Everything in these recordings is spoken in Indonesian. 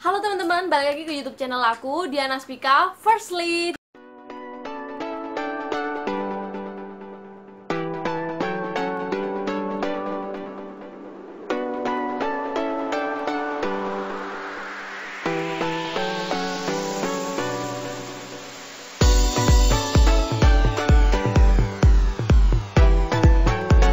Halo teman-teman, balik lagi ke YouTube channel aku, Diana Spika First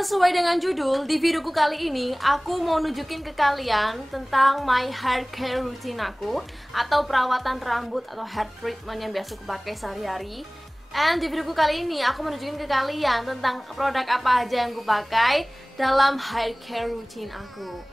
Sesuai dengan judul, di videoku kali ini aku mau nunjukin ke kalian tentang my hair care routine aku atau perawatan rambut atau hair treatment yang biasa aku pakai sehari-hari. And di videoku kali ini aku mau nunjukin ke kalian tentang produk apa aja yang aku pakai dalam hair care routine aku.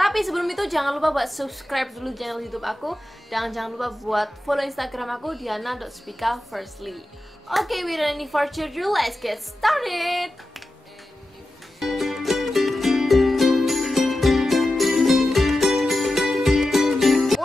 Tapi sebelum itu jangan lupa buat subscribe dulu channel YouTube aku dan jangan lupa buat follow Instagram aku diana.spika firstly. Oke, okay, without any further ado, let's get started.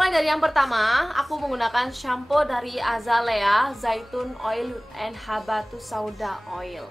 Mulai dari yang pertama, aku menggunakan shampoo dari Azalea Zaitun Oil and Habatus Sauda Oil.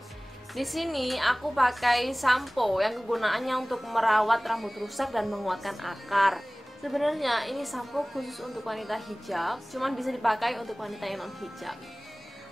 Di sini aku pakai sampo yang kegunaannya untuk merawat rambut rusak dan menguatkan akar. Sebenarnya ini sampo khusus untuk wanita hijab, cuman bisa dipakai untuk wanita yang non hijab.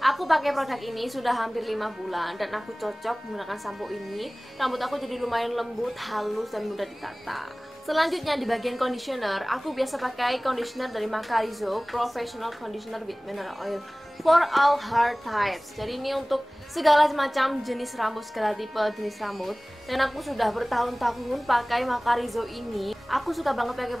Aku pakai produk ini sudah hampir 5 bulan dan aku cocok menggunakan sampo ini. Rambut aku jadi lumayan lembut, halus dan mudah ditata. Selanjutnya di bagian conditioner, aku biasa pakai conditioner dari Macarizo Professional Conditioner with Mineral Oil for all hair types. Jadi ini untuk segala macam jenis rambut, segala tipe jenis rambut. Dan aku sudah bertahun-tahun pakai Macarizo ini. Aku suka banget pakai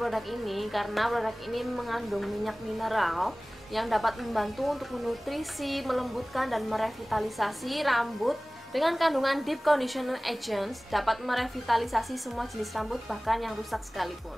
produk ini karena produk ini mengandung minyak mineral yang dapat membantu untuk menutrisi, melembutkan, dan merevitalisasi rambut dengan kandungan deep conditioner agents dapat merevitalisasi semua jenis rambut bahkan yang rusak sekalipun.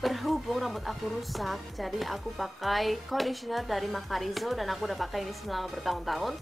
Berhubung rambut aku rusak, jadi aku pakai conditioner dari Macarizo dan aku udah pakai ini selama bertahun-tahun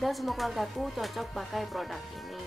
dan semua keluargaku cocok pakai produk ini.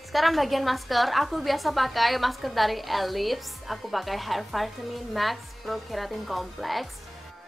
Sekarang bagian masker, aku biasa pakai masker dari Ellipse, aku pakai Hair Vitamin Max Pro Keratin Complex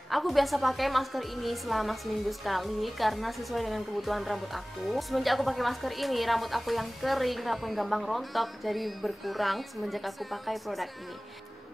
Aku biasa pakai masker ini selama seminggu sekali karena sesuai dengan kebutuhan rambut aku. Semenjak aku pakai masker ini, rambut aku yang kering, rambut yang gampang rontok jadi berkurang semenjak aku pakai produk ini.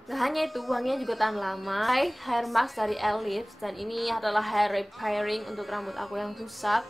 Nah hanya itu, uangnya juga tahan lama. Hai, hair mask dari Ellipse dan ini adalah hair repairing untuk rambut aku yang rusak.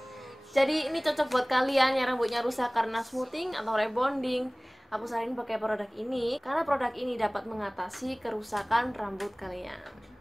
Jadi ini cocok buat kalian yang rambutnya rusak karena smoothing atau rebonding. Aku saranin pakai produk ini karena produk ini dapat mengatasi kerusakan rambut kalian.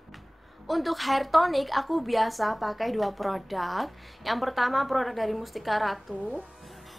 Untuk hair tonic aku biasa pakai dua produk. Yang pertama produk dari Mustika Ratu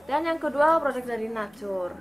dan yang kedua produk dari Natur.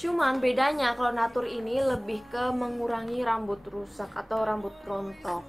Cuman bedanya kalau Natur ini lebih ke mengurangi rambut rusak atau rambut rontok.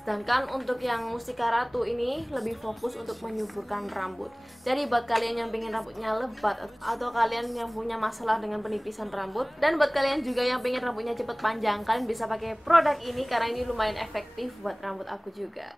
Sedangkan untuk yang Mustika Ratu ini lebih fokus untuk menyuburkan rambut. Jadi buat kalian yang pengen rambutnya lebat atau kalian yang punya masalah dengan penipisan rambut dan buat kalian juga yang pengen rambutnya cepet panjang, kalian bisa pakai produk ini karena ini lumayan efektif buat rambut aku juga.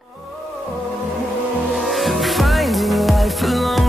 Sekarang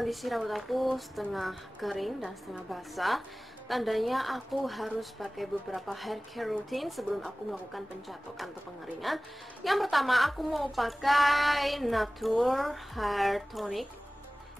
kondisi rambut aku setengah kering dan setengah basah. Tandanya aku harus pakai beberapa hair care routine sebelum aku melakukan pencatokan atau pengeringan. Yang pertama aku mau pakai Nature Hair Tonic.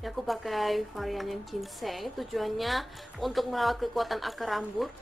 Ini aku pakai varian yang ginseng. Tujuannya untuk merawat kekuatan akar rambut.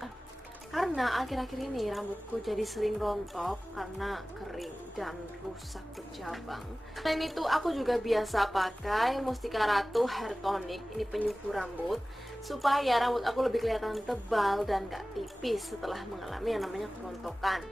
Karena akhir-akhir ini rambutku jadi sering rontok karena kering dan rusak bercabang Selain itu aku juga biasa pakai Mustika Ratu Hair Tonic. Ini penyubur rambut Supaya rambut aku lebih kelihatan tebal dan gak tipis setelah mengalami yang namanya kerontokan.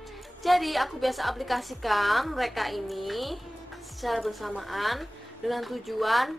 Jadi aku biasa aplikasikan mereka ini secara bersamaan Dengan tujuan.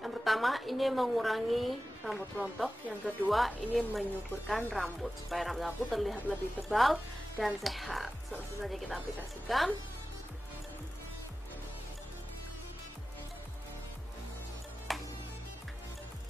Yang pertama ini mengurangi rambut rontok. Yang kedua ini menyuburkan rambut supaya rambut aku terlihat lebih tebal dan sehat. Langsung saja kita aplikasikan.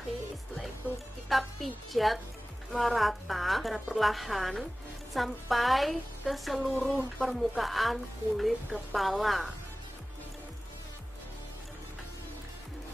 Oke setelah itu kita pijat merata secara perlahan sampai ke seluruh permukaan kulit kepala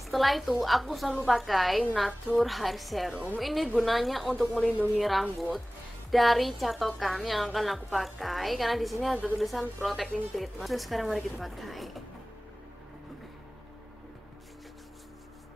setelah itu aku selalu pakai Nature Hair Serum. Ini gunanya untuk melindungi rambut dari catokan yang akan aku pakai karena di sini ada tulisan protecting treatment. Terus sekarang mari kita pakai.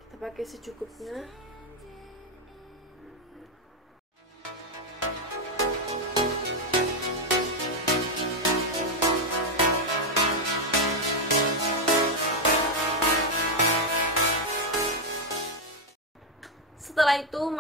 Kita pakai secukupnya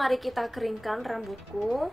mari kita keringkan rambutku.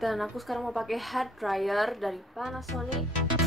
Dan aku sekarang mau pakai hair dryer dari Panasonic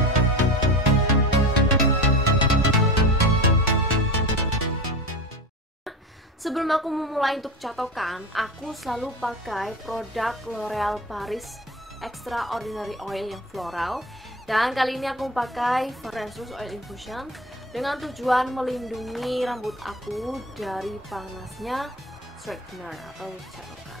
catokan, aku selalu pakai produk L'Oreal Paris Extraordinary Oil yang floral dan kali ini aku pakai Rose Oil Infusion dengan tujuan melindungi rambut aku dari panasnya straightener atau catokan.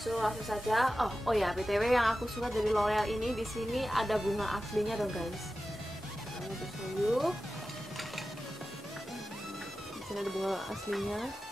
So langsung saja. Oh, oh ya, btw yang aku suka dari L'Oreal ini di sini ada bunga aslinya dong guys. Show you. Di sini ada bunga aslinya.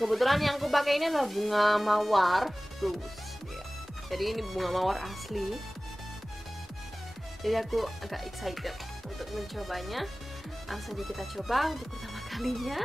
Kebetulan yang aku pakai ini adalah bunga mawar rose. Ya. Jadi ini bunga mawar asli. Jadi aku agak excited untuk mencobanya. Langsung saja kita coba untuk pertama kalinya.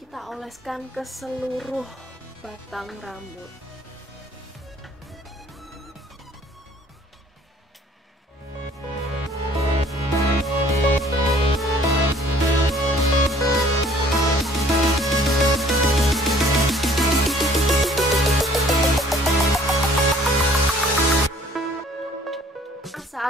Kita oleskan ke seluruh batang rambut.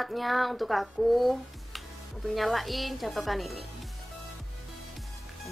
Saatnya untuk aku untuk nyalain catokan ini.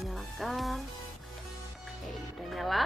Nyalakan. Oke udah nyala.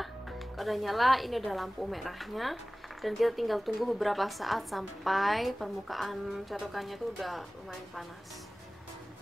Kalau udah nyala ini udah lampu merahnya. Dan kita tinggal tunggu beberapa saat sampai permukaan catokannya tuh udah lumayan panas.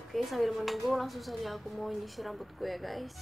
Oke sambil menunggu langsung saja aku mau nyisir rambutku ya guys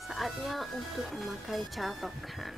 saatnya untuk memakai catokan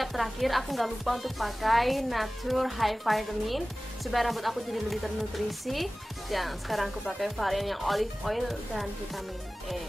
step terakhir aku nggak lupa untuk pakai Nature High Vitamin supaya rambut aku jadi lebih ternutrisi. Dan sekarang aku pakai varian yang olive oil dan vitamin E.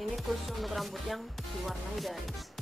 Ini khusus untuk rambut yang diwarnai guys.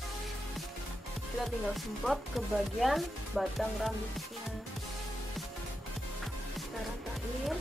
Kita tinggal semprot ke bagian batang rambutnya. Sekarang terakhir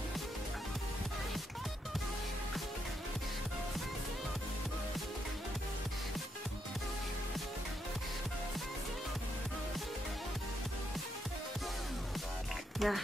Nah,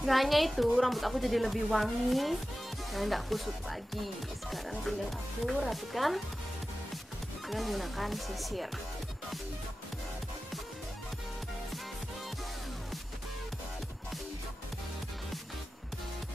nggak hanya itu, rambut aku jadi lebih wangi dan nggak kusut lagi. Sekarang tinggal aku rapikan dengan menggunakan sisir.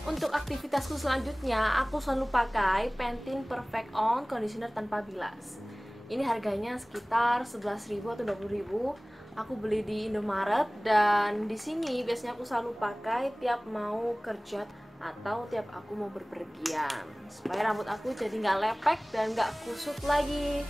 Untuk aktivitasku selanjutnya, aku selalu pakai Pantene Perfect On Conditioner tanpa bilas. Ini harganya sekitar 11.000 atau 20.000 aku beli di Indomaret dan di sini biasanya aku selalu pakai tiap mau kerja atau tiap aku mau berpergian. Supaya rambut aku jadi nggak lepek dan nggak kusut lagi.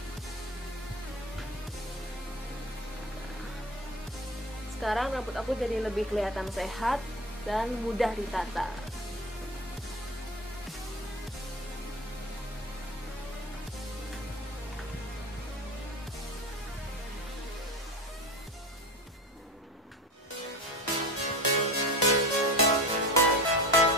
Sekarang rambut aku jadi lebih kelihatan sehat dan mudah ditata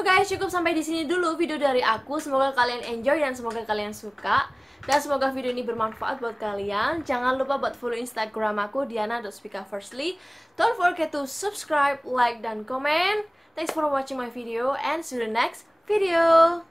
Guys, cukup sampai di sini dulu video dari aku. Semoga kalian enjoy dan semoga kalian suka. Dan semoga video ini bermanfaat buat kalian. Jangan lupa buat follow Instagram aku diana.speakafirstly. Don't forget to subscribe, like, dan comment. Thanks for watching my video and see you the next video.